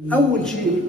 أول شيء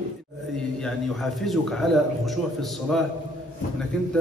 يعني يحفزك على الخشوع في الصلاة أنك أنت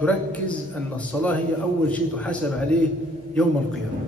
تركز أن الصلاة هي أول شيء تحاسب عليه يوم القيامة.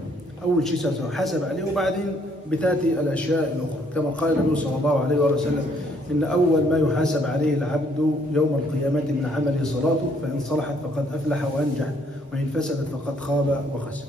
أول شيء تحاسب عليه وبعدين بتأتي الأشياء الأخرى. كما قال النبي صلى الله عليه وسلم إن أول ما يحاسب عليه العبد يوم القيامة من عمله صلاته فإن صلحت فقد أفلح وأنجح وإن فسدت فقد خاب وخسر.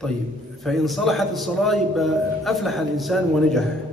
طيب فإن صلحت الصلاة يبقى أفلح الإنسان ونجح.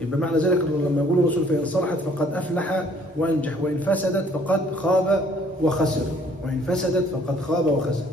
يبقى معنى ذلك لما يقول الرسول فإن صلحت فقد أفلح وأنجح وإن فسدت فقد خاب وخسر. وإن فسدت فقد خاب وخسر.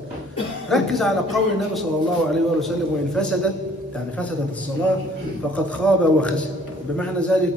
ركز على قول النبي صلى الله عليه وسلم وإن فسدت يعني فسدت الصلاة فقد خاب وخسر. بمعنى ذلك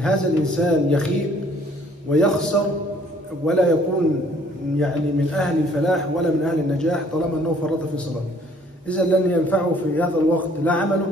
هذا الإنسان يخيب ويخسر ولا يكون يعني من أهل الفلاح ولا من أهل النجاح طالما أنه فرط في صلاته. إذا لن ينفعه في هذا الوقت لا عمله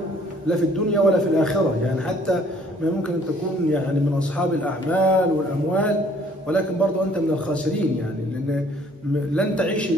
لا في الدنيا ولا في الآخرة. يعني حتى ما ممكن أن تكون يعني من أصحاب الأعمال والأموال ولكن برضو أنت من الخاسرين. يعني لأن لن تعيش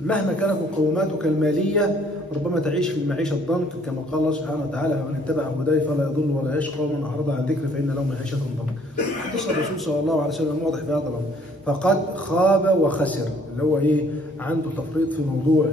مهما كانت مقوماتك المالية ربما تعيش في معيشة ضنك كما قال الله سبحانه وتعالى فمن اتبع هداي فلا يضل ولا يشقى ومن أعرض عن ذكري فإن له معيشة ضنك حديث الرسول صلى الله عليه وسلم واضح في هذا الأمر. فقد خاب وخسر اللي هو إيه؟ عنده تفريط في موضوع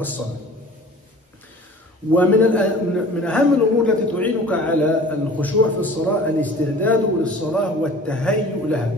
الصلاة. ومن من أهم الأمور التي تعينك على الخشوع في الصلاة الاستعداد للصلاة والتهيؤ لها.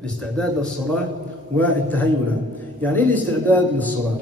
الاستعداد للصلاة والتهيؤ لها. يعني إيه الاستعداد للصلاة؟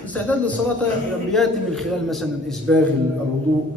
الاستعداد للصلاة يأتي من خلال مثلا إسباغ الوضوء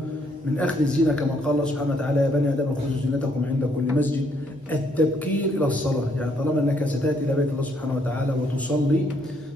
من أخذ الزينة كما قال الله سبحانه وتعالى يا بني آدم خذوا زينتكم عند كل مسجد. التبكير إلى الصلاة. يعني طالما أنك ستأتي إلى بيت الله سبحانه وتعالى وتصلي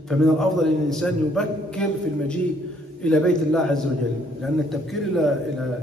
فمن الأفضل أن الإنسان يبكر في المجيء إلى بيت الله عز وجل لأن التبكير إلى إلى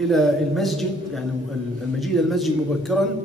إلى المسجد يعني المجيء إلى المسجد مبكرا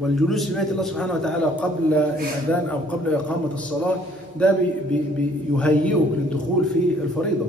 والجلوس في بيت الله سبحانه وتعالى قبل الأذان أو قبل إقامة الصلاة ده بي بي يهيئك للدخول في الفريضة.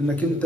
أنك أنت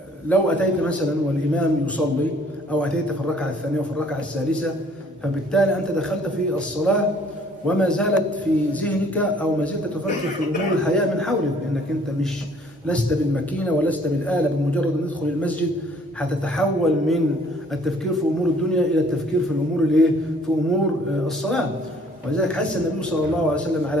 لو أتيت مثلا والإمام يصلي أو أتيت في الركعة الثانية وفي الركعة الثالثة فبالتالي أنت دخلت في الصلاة وما زالت في ذهنك أو ما زلت تفكر في أمور الحياة من حولك لأنك أنت مش لست بالماكينة ولست بالآلة بمجرد أن تدخل المسجد هتتحول من التفكير في أمور الدنيا إلى التفكير في الأمور الإيه؟ في أمور الصلاة ولذلك حث النبي صلى الله عليه وسلم على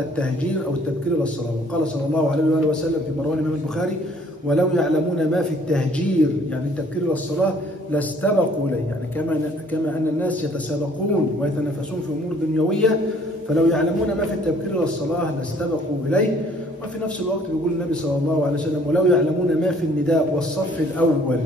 التهجير أو التبكير إلى الصلاة وقال صلى الله عليه وآله وسلم في مروان الإمام البخاري ولو يعلمون ما في التهجير يعني التبكير إلى الصلاة لاستبقوا إليه. يعني كما كما أن الناس يتسابقون ويتنافسون في أمور دنيوية فلو يعلمون ما في التبكير إلى الصلاة لاستبقوا إليه. وفي نفس الوقت بيقول النبي صلى الله عليه وسلم ولو يعلمون ما في النداء والصف الأول.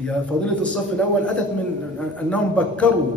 هي فضيلة الصف الأول أتت من أنهم بكروا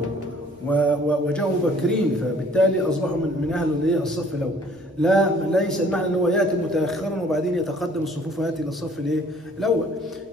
وجاءوا مبكرين فبالتالي أصبحوا من, من أهل الصف الأول لا ليس المعنى أنه يأتي متأخرا وبعدين يتقدم الصفوف ويأتي إلى الصف الإيه؟ الأول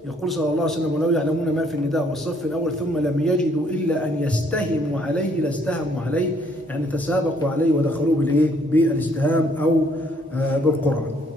يقول صلى الله عليه وسلم ولو يعلمون ما في النداء والصف الأول ثم لم يجدوا إلا أن يستهموا عليه لاستهموا عليه يعني تسابقوا عليه ودخلوه بالإيه؟ بالإستهام أو بالقرعة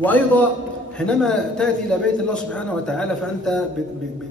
وأيضا حينما تأتي إلى بيت الله سبحانه وتعالى فأنت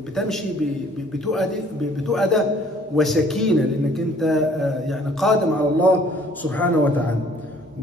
بتمشي بتؤدة وسكينة لأنك أنت يعني قادم على الله سبحانه وتعالى.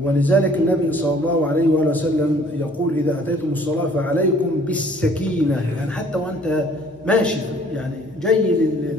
ولذلك النبي صلى الله عليه وآله وسلم يقول إذا أتيتم الصلاة فعليكم بالسكينة. يعني حتى وأنت ماشي يعني جاي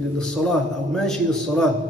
للصلاة أو ماشي للصلاة.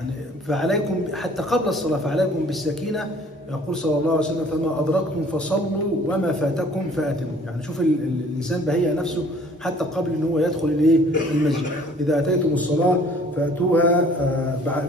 يعني فعليكم حتى قبل الصلاة فعليكم بالسكينة. يقول صلى الله عليه وسلم فما أدركتم فصلوا وما فاتكم فأتموا يعني شوف الإنسان بهيئ نفسه حتى قبل أن هو يدخل إليه المسجد. إذا أتيتم الصلاة فأتوها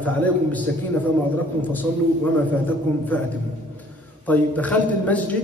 فعليكم بالسكينة فما أدركتم فصلوا وما فاتكم فأتموا طيب دخلت المسجد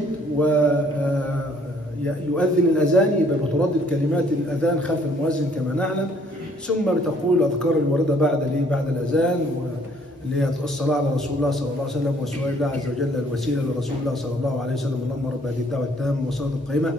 ويؤذن الأذان يبقى بتردد كلمات الأذان خلف المؤذن كما نعلم. ثم بتقول الأذكار الواردة بعد بعد الأذان اللي هي الصلاة على رسول الله صلى الله عليه وسلم وسؤال الله عز وجل الوسيلة لرسول الله صلى الله عليه وسلم اللهم رب هذه الدعوة التامة والصلاة القيمة.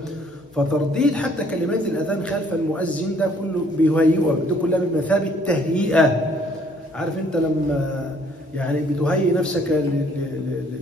فترديد حتى كلمات الأذان خلف المؤذن ده كله بيهيئك ده كلها بمثابة تهيئة عارف أنت لما يعني بتهيئ نفسك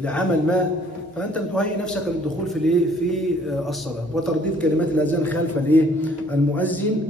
لعمل ما فأنت بتهيئ نفسك للدخول في الإيه؟ في الصلاة. وترديد كلمات الأذان خلف الإيه؟ المؤذن.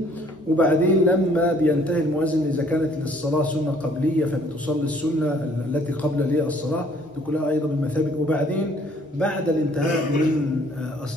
وبعدين لما بينتهي المؤذن إذا كانت للصلاة سنة قبلية فبتصلي السنة التي قبل الصلاة دي كلها أيضا بمثابة وبعدين بعد الانتهاء من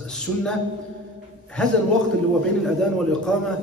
السنة هذا الوقت اللي هو بين الأذان والإقامة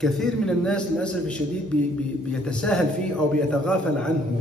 كثير من الناس للأسف الشديد بي بي بيتساهل فيه أو بيتغافل عنه.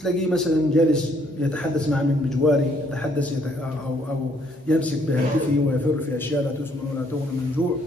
تلاقيه مثلا جالس يتحدث مع من بجواره يتحدث يت... أو أو يمسك بهاتفه ويفر في أشياء لا تسمع ولا تغني من جوع.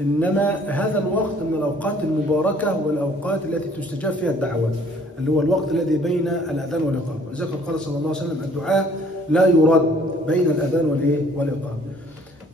إنما هذا الوقت من الأوقات المباركة والأوقات التي تستجاب فيها الدعوات اللي هو الوقت الذي بين الأذان والإقامة. ولذلك قال صلى الله عليه وسلم الدعاء لا يرد بين الأذان والإيه؟ والإقامة.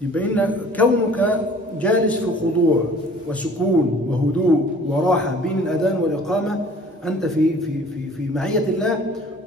يبقى ان كونك جالس في خضوع وسكون وهدوء وراحة بين الأذان والإقامة أنت في في في في معية الله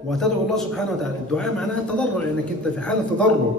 وتدعو الله سبحانه وتعالى. الدعاء معناه التضرع لأنك أنت في حالة تضرع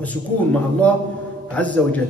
وسكون مع الله عز وجل.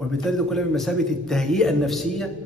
وبالتالي ده كله بمثابه التهيئة النفسية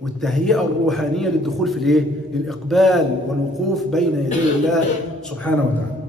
والتهيئة الروحانية للدخول في الإيه؟ للإقبال والوقوف بين يدي الله سبحانه وتعالى.